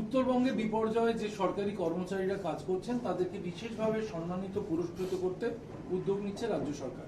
উত্তরবঙ্গে বিপর্যয়ে যে সরকারি কর্মচারীরা কাজ করছেন, তাদেরকে বিশেষভাবে সম্মানিত পুরস্কৃত করতে উদ্যোগ নিচ্ছে রাজ্য সরকার।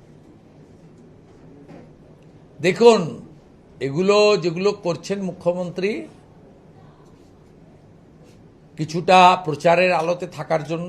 দেখুন, এগুলো যেগুলো করছেন মুখ্যমন্ত্রী, কিছুটা প্রচারের আলোতে থাকার জন্য,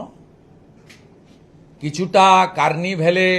কিছুটা কার্নিভেলে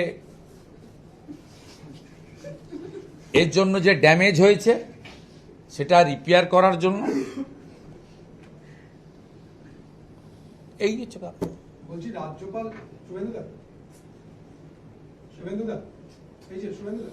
এর জন্য যে ড্যামেজ হয়েছে, সেটা রিপেয়ার করার জন্য এই হচ্ছে ব্যাপার। বলছি রাজ্যপাল শুভেন্দুদা। শুভেন্দুদা এই যে শুভেন্দুদা।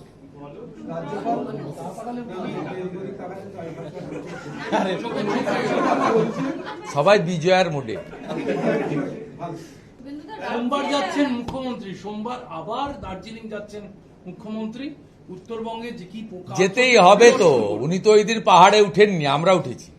রাজ্যপাল সবাই বিজয়ার মুডে। সোমবার যাচ্ছেন মুখ্যমন্ত্রী সোমবার আবার দার্জিলিং যাচ্ছেন মুখ্যমন্ত্রী। উত্তরবঙ্গে যে কি যেতেই হবে তো উনি তো ওই দিন পাহাড়ে উঠেননি আমরা উঠেছি।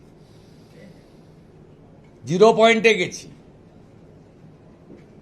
জিরো পয়েন্টে গেছি।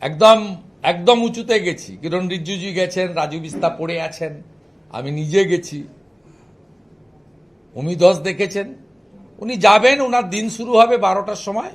একদম একদম উঁচুতে গেছি। কিরণ রিজিজু গেছেন, রাজু বিস্তা পড়ে আছেন, আমি নিজে গেছি। উমিদস দেখেছেন। উনি যাবেন ওনার দিন শুরু হবে বারোটার সময়,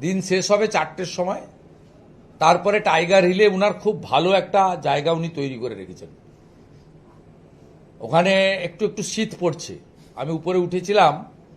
দিন শেষ হবে চারটের সময়। তারপরে টাইগার হিলে ওনার খুব ভালো একটা জায়গা উনি তৈরি করে রেখেছেন। ওখানে একটু একটু শীত পড়ছে। আমি উপরে উঠেছিলাম,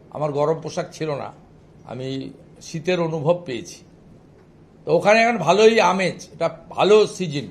আমার গরম পোশাক ছিল না। আমি শীতের অনুভব পেয়েছি। তো ওখানে এখন ভালোই আমেজ, এটা ভালো সিজন।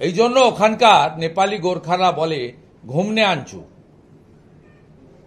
এই জন্য ওখানকার নেপালি গোর্খারা বলে, ঘুমনে আনছু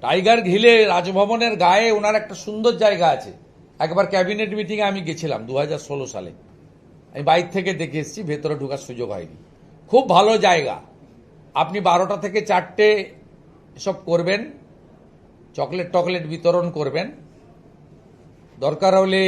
টাইগার ঘিলে রাজভবনের গায়ে ওনার একটা সুন্দর জায়গা আছে। একবার ক্যাবিনেট মিটিংয়ে আমি গেছিলাম দু হাজার ষোলো সালে। আমি বাইর থেকে দেখে এসেছি, ভেতরে ঢোকার সুযোগ হয়নি। খুব ভালো জায়গা। আপনি বারোটা থেকে চারটে এসব করবেন, চকলেট টকলেট বিতরণ করবেন। দরকার হলে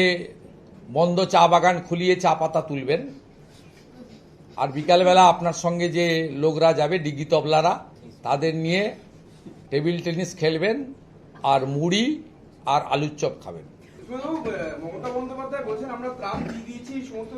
বন্ধ চা বাগান খুলিয়ে চা পাতা তুলবেন। আর বিকালবেলা আপনার সঙ্গে যে লোকরা যাবে ডিগি তবলারা তাদের নিয়ে টেবিল টেনিস খেলবেন আর মুড়ি আর আলুর চপ খাবেন। মমতা বন্দ্যোপাধ্যায় বলছেন আমরা ত্রাণ দিয়ে দিয়েছি সমস্ত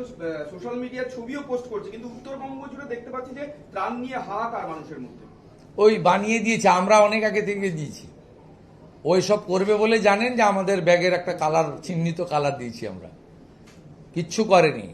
সোশ্যাল মিডিয়ার ছবিও পোস্ট করছে কিন্তু উত্তরবঙ্গ জুড়ে দেখতে পাচ্ছি যে ত্রাণ নিয়ে হাহাকার মানুষের মধ্যে। ওই বানিয়ে দিয়েছে আমরা অনেক আগে থেকে দিয়েছি। ওই সব করবে বলে জানেন যে আমাদের ব্যাগের একটা কালার চিহ্নিত কালার দিয়েছি আমরা। কিচ্ছু করেনি।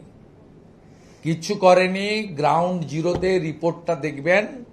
কিচ্ছু করেনি গ্রাউন্ড জিরোতে রিপোর্টটা দেখবেন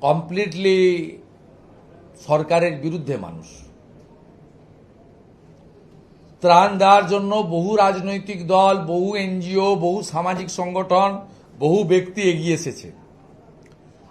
কমপ্লিটলি সরকারের বিরুদ্ধে মানুষ। ত্রাণ দেওয়ার জন্য বহু রাজনৈতিক দল, বহু এনজিও, বহু সামাজিক সংগঠন, বহু ব্যক্তি এগিয়ে এসেছে।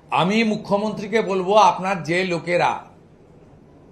আমি মুখ্যমন্ত্রীকে বলব, আপনার যে লোকেরা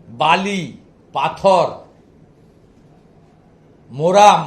বালি, পাথর, মোরাম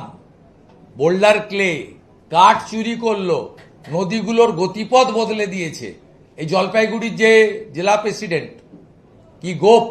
বোল্ডার ক্লে, কাঠ চুরি করল, নদীগুলোর গতিপথ বদলে দিয়েছে। এই জলপাইগুড়ির যে জেলা প্রেসিডেন্ট, কি গোপ,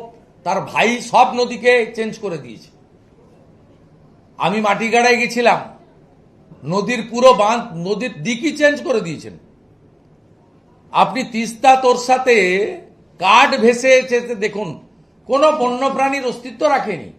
তার ভাই সব নদীকে চেঞ্জ করে দিয়েছে। আমি মাটিগাড়ায় গেছিলাম, নদীর পুরো বাঁধ, নদীর দিকই চেঞ্জ করে দিয়েছেন। আপনি তিস্তা তোর সাথে কাঠ ভেসে যেতে দেখুন, কোনো বন্যপ্রাণীর অস্তিত্ব রাখেনি।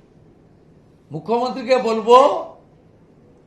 মুখ্যমন্ত্রীকে বলব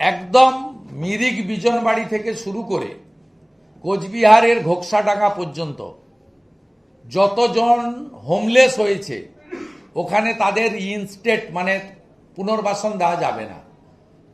একদম মিরিক বিজনবাড়ি থেকে শুরু করে কোচবিহারের ঘোকসাডাঙ্গা পর্যন্ত যতজন হোমলেস হয়েছে, ওখানে তাদের ইনস্টেট মানে পুনর্বাসন দেওয়া যাবে না।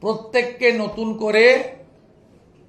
প্রত্যেককে নতুন করে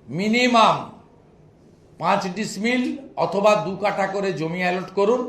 মিনিমাম পাঁচ ডিসমিল অথবা দু কাঠা করে জমি অ্যালট করুন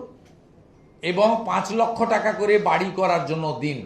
এবং পাঁচ লক্ষ টাকা করে বাড়ি করার জন্য দিন।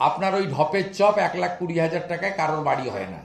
আপনার ওই ঢপের চপ এক লাখ কুড়ি হাজার টাকায় কারোর বাড়ি হয় না।